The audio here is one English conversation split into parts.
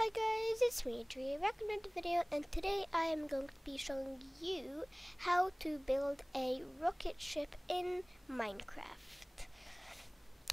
Hi guys, it's me Adrija, back in another video and today I am going to be showing you how to build a rocket ship in Minecraft.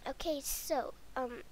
Okay, so, um,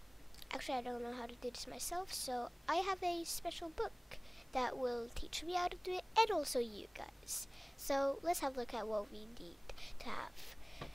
actually I don't know how to do this myself, so I have a special book that will teach me how to do it and also you guys. So let's have a look at what we need to have.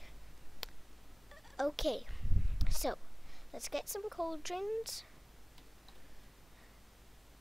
Okay, so let's get some cauldrons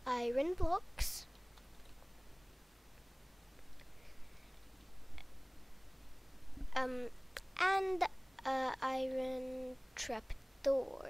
iron blocks. Um, and uh, iron trapdoors.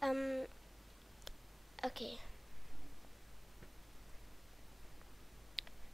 Um, okay.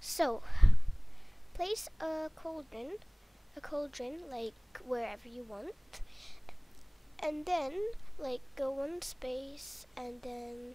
So, place a cauldron, a cauldron like wherever you want, and then like go one space and then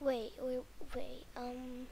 wait wait wait um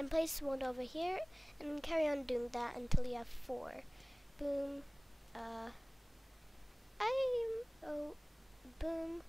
and place one over here and carry on doing that until you have four. Boom uh I'm oh boom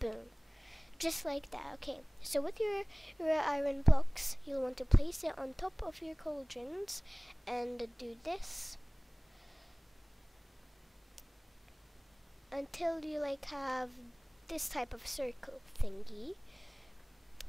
boom just like that okay. So with your, iron blocks you'll want to place it on top of your cauldrons and do this until you like have this type of circle thingy.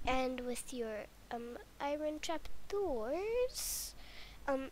And with your um, iron trapdoors um,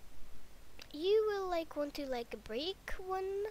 you will like want to like break one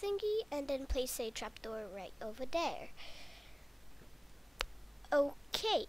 thingy and then place a trapdoor right over there okay.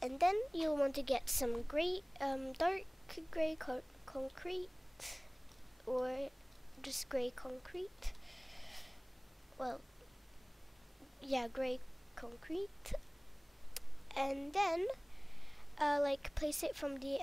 And then you'll want to get some gray um, dark gray co concrete or just gray concrete. Well yeah gray concrete. And then uh, like place it from the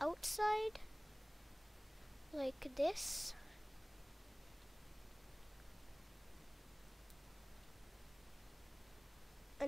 outside like this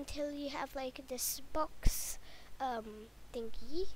until you have like this box um, thingy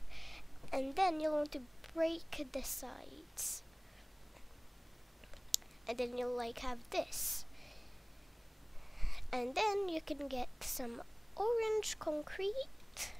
and then you'll want to break the sides. And then you'll like have this. And then you can get some orange concrete.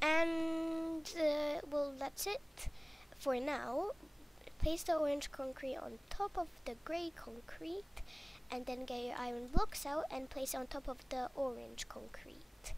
And uh, well that's it for now. Place the orange concrete on top of the gray concrete and then get your iron blocks out and place on top of the orange concrete.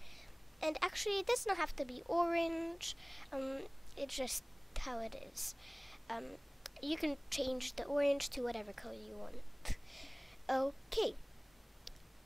And actually, it does not have to be orange, um, it's just how it is. Um, you can change the orange to whatever color you want. Okay,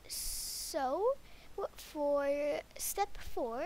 so for step four,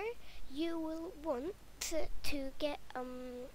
you will want to get um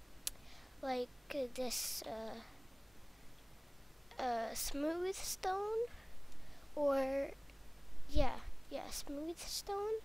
like this uh, uh, smooth stone or yeah yeah smooth stone.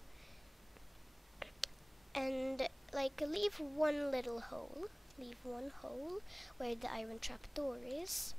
And like leave one little hole leave one hole where the iron trapdoor is.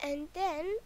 And then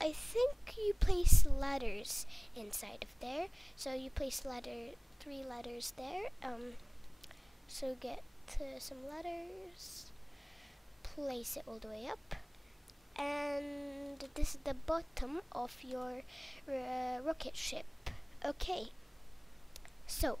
I think you place ladders inside of there. So you place ladder three ladders there um so get some ladders place it all the way up. And this is the bottom of your uh, rocket ship. Okay. So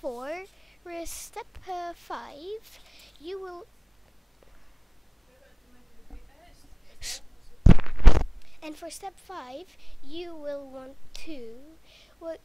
for step uh, 5 you will and for step 5 you will want to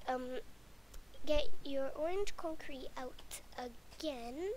um, get your orange concrete out again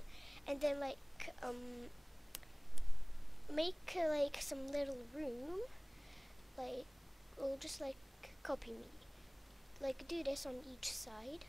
and then like um, make uh, like some little room like or just like copy me. Like do this on each side.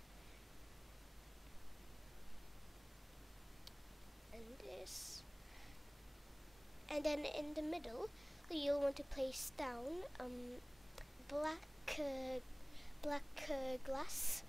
And this. And then in the middle you'll want to place down um, black uh, black uh, glass.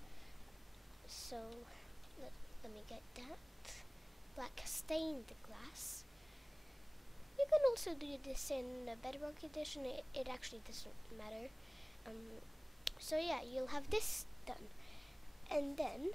So let, let me get that. Black stained glass can also do this in Bedrock Edition, it, it actually doesn't matter. Um, so yeah, you'll have this done. And then,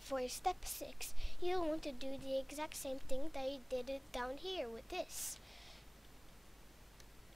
for step 6, you'll want to do the exact same thing that you did it down here with this.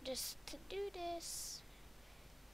just to do this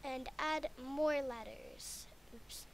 and add more ladders. Oops.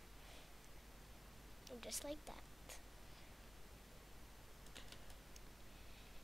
Just like that.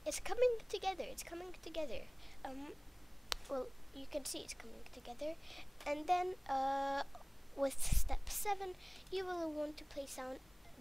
It's coming together. It's coming together. Um, well, you can see it's coming together. And then, uh, with step seven, you will want to place down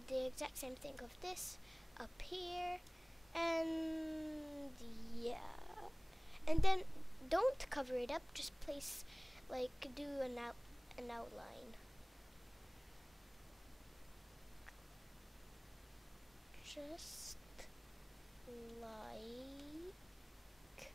the exact same thing of this up here, and yeah, and then don't cover it up. Just place, like, do an out an outline. Just like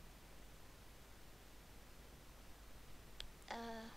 uh,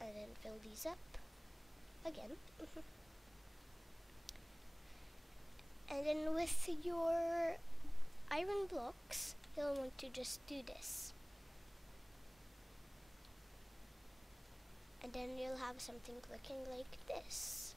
and then fill these up again. And then with your iron blocks you'll want to just do this. And then you'll have something looking like this.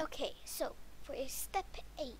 Okay so for step 8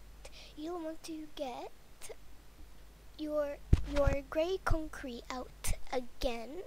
you'll want to get your your gray concrete out again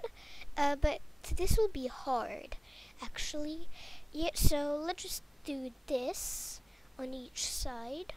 uh, but this will be hard actually. Yeah so let's just do this on each side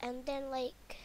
and then like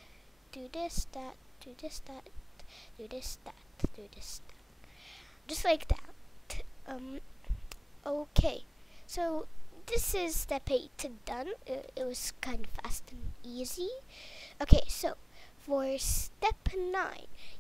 do this that do this that do this that do this that. Just like that. Um okay. So this is step 8 done. It, it was kind of fast and easy. Okay, so for step 9,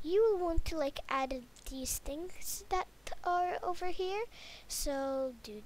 you will want to like add these things that are over here. So do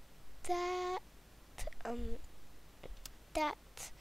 that, um, that,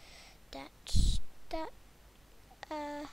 that, that, uh,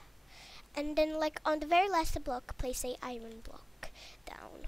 and then like on the very last block, place a iron block down.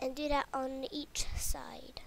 And do that on each side.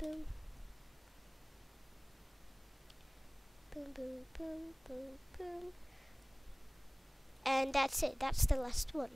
Boom. Boom, boom, boom, boom, boom. And that's it. That's the last one.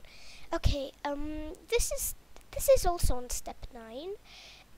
Okay, um, this is this is also on step nine.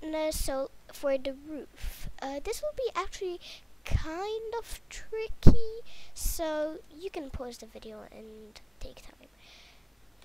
Uh, so for the roof, uh, this will be actually kind of tricky. So you can pause the video and take time.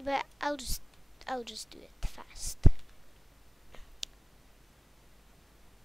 But I'll just I'll just do it fast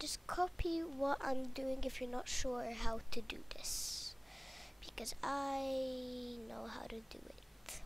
just copy what I'm doing if you're not sure how to do this. Because I know how to do it.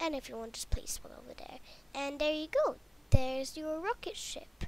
And if you want just place one over there. And there you go. There's your rocket ship.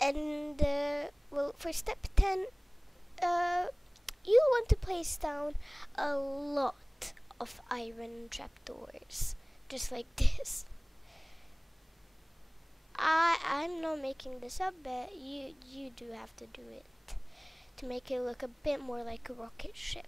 And uh, well for step 10 uh, you want to place down a lot of iron trapdoors. Just like this I I'm not making this up, but you you do have to do it to make it look a bit more like a rocket ship.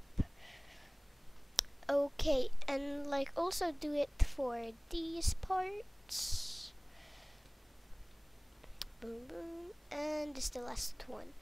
Okay, and like also do it for these parts. Boom boom, and this is the last one.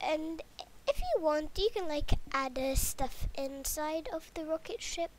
And if you want, you can like add uh, stuff inside of the rocket ship,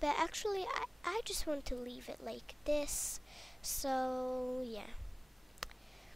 but actually I, I just want to leave it like this so, yeah.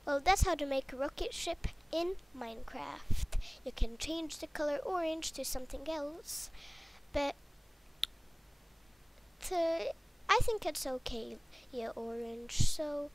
Well, that's how to make a rocket ship in Minecraft. You can change the color orange to something else, but to, I think it's okay, yeah, orange. So,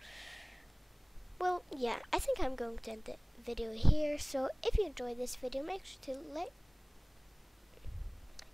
well, yeah, I think I'm going to end the video here. So, if you enjoyed this video, make sure to like,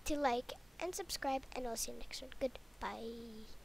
to like and subscribe, and I'll see you next one. Goodbye.